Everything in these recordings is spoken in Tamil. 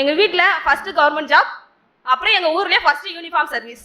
எங்கள் வீட்டில் ஃபஸ்ட்டு கவர்மெண்ட் ஜாப் அப்புறம் எங்கள் ஊர்லேயே ஃபஸ்ட்டு யூனிஃபார்ம் சர்வீஸ்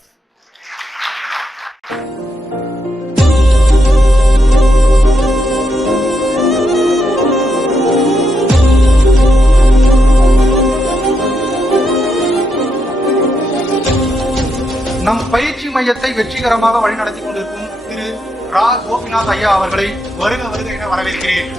நம் பயிற்சி மையத்தை வெற்றிகரமாக வழிநடத்தி கொண்டிருக்கும் திரு ரா. கோபிநாத் ஐயா அவர்களை வருக வருக என வரவேற்கிறேன்.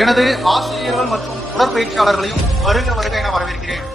எனது ஆசிரியர்கள் மற்றும் உடற்பயிற்சியாளர்களையும் வருக வருக என வரவேற்கிறேன்.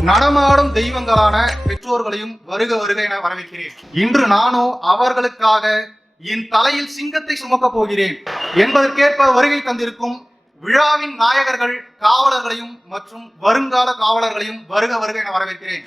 நடமாடும் தெய்வங்களான பெற்றோர்களையும் வருக வருக என வரவேற்கிறேன். இன்று நானோ அவர்களுக்காக என் தலையில் சிங்கத்தை சுமக்கப் போகிறேன். என்பதற்கேற்ப வருகை தந்திருக்கும் விழாவின் நாயகர்கள் காவலர்களையும் மற்றும் வருங்கால காவலர்களையும் வருக வருக என வரவேற்கிறேன்.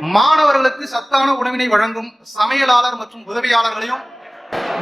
மாணவர்களுக்கு சத்தான உணவினை வழங்கும் சமையலாளர் மற்றும் உதவியாளர்களையும்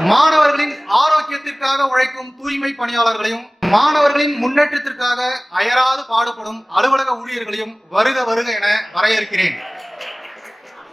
மாணவர்களின் ஆரோக்கியத்திற்காக உழைக்கும் தூய்மை பணியாளர்களையும் மாணவர்களின் முன்னேற்றத்திற்காக அயராது பாடுபடும் அலுவலக ஊழியர்களையும் வருக வருக என வரையறுக்கிறேன்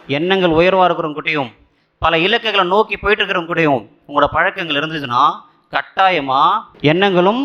எண்ணங்கள் உயர்வாக இருக்கிறவங்ககிட்டையும் பல இலக்குகளை நோக்கி போயிட்டு இருக்கிறவங்ககிட்டையும் உங்களோட பழக்கங்கள் இருந்துச்சுன்னா கட்டாயமாக எண்ணங்களும்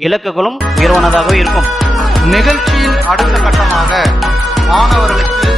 இலக்குகளும் உயர்வானதாகவே இருக்கும். நிகழ்ச்சியின் அடுத்த கட்டமாக மாணவர்களுக்கு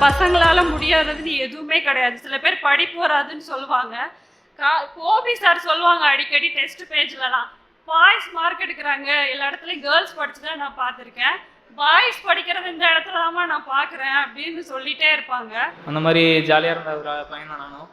பசங்களால முடியாததுன்னு எதுவுமே கிடையாது. சில பேர் படிப்பு வராதுன்னு சொல்லுவாங்க. கா- கோபி சார் சொல்லுவாங்க அடிக்கடி டெஸ்ட் பேஜ்லலாம் பாய்ஸ் மார்க் எடுக்கிறாங்க. எல்லா இடத்துலையும் கேர்ள்ஸ் படிச்சு தான் நான் பார்த்துருக்கேன். பாய்ஸ் படிக்கிறது இந்த இடத்துல தான் நான் பார்க்குறேன் அப்படின்னு சொல்லிட்டே இருப்பாங்க. அந்த மாதிரி ஜாலியாக இருந்த ஒரு பையன் தான் நானும்.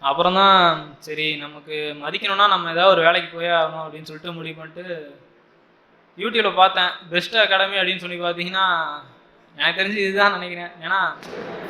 அப்புறம் தான் சரி நமக்கு மதிக்கணும்னா நம்ம ஏதாவது ஒரு வேலைக்கு போயே ஆகணும் அப்படின்னு சொல்லிட்டு முடிவு பண்ணிட்டு யூடியூப்பில் பார்த்தேன். பெஸ்ட் அகாடமி அப்படின்னு சொல்லி பார்த்தீங்கன்னா எனக்கு தெரிஞ்சு இதுதான் நினைக்கிறேன். ஏன்னா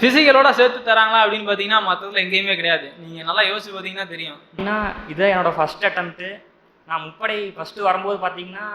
ஃபிசிக்கலோட சேர்த்து தராங்களா அப்படின்னு பார்த்தீங்கன்னா மற்றதுல எங்கேயுமே கிடையாது. நீங்கள் நல்லா யோசிச்சு பார்த்தீங்கன்னா தெரியும். ஏன்னா இது என்னோட ஃபஸ்ட் அட்டம்ப்ட்டு நான் முப்படை ஃபஸ்ட்டு வரும்போது பார்த்தீங்கன்னா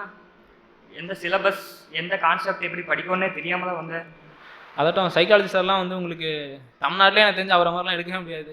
எந்த சிலபஸ் எந்த கான்செப்ட் எப்படி படிக்கணும்னே தெரியாமல் தான் வந்தேன். அதட்டும் சைக்காலஜி சார்லாம் வந்து உங்களுக்கு தமிழ்நாட்டிலே எனக்கு தெரிஞ்சு அவரை மாதிரிலாம் எடுக்கவே முடியாது.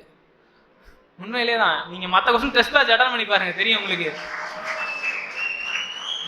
உண்மையிலே தான் நீங்கள் மற்ற கொஸ்டின் டெஸ்ட் பேட்ச் அட்டன் பண்ணி பாருங்க தெரியும் உங்களுக்கு.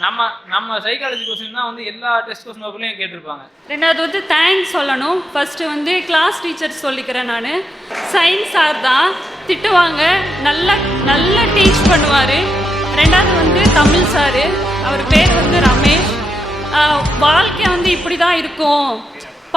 நம்ம நம்ம சைக்காலஜி கொஸ்டின் தான் வந்து எல்லா டெஸ்ட் கொஸ்டின் பேப்பர்லையும் கேட்டிருப்பாங்க. ரெண்டாவது வந்து தேங்க்ஸ் சொல்லணும். ஃபஸ்ட்டு வந்து கிளாஸ் டீச்சர் சொல்லிக்கிறேன் நான். சயின்ஸ் சார் தான் திட்டுவாங்க. நல்லா நல்லா டீச் பண்ணுவார். ரெண்டாவது வந்து தமிழ் சார் அவர் பேர் வந்து ரமேஷ். வாழ்க்கை வந்து இப்படி தான் இருக்கும்.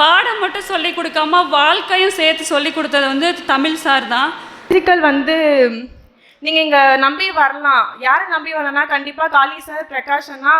பாடம் மட்டும் சொல்லி கொடுக்காம வாழ்க்கையும் சேர்த்து சொல்லி கொடுத்தது வந்து தமிழ் சார் தான். ஃபிசிக்கல் வந்து நீங்கள் இங்கே நம்பி வரலாம். யாரை நம்பி வரலன்னா கண்டிப்பாக காளி சார் பிரகாஷ் அண்ணா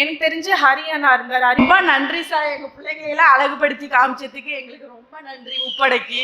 எனக்கு தெரிஞ்சு ஹரி அண்ணா இருந்தார். ரொம்ப நன்றி சார். எங்கள் பிள்ளைங்களை அழகுபடுத்தி காமிச்சதுக்கு எங்களுக்கு ரொம்ப நன்றி முப்படைக்கு.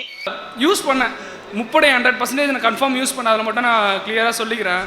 யூஸ் பண்ணேன். முப்படை ஹண்ட்ரட் பர்சன்டேஜ் நான் கன்ஃபார்ம் யூஸ் பண்ண அதில் மட்டும் நான் கிளியராக சொல்லிக்கிறேன்.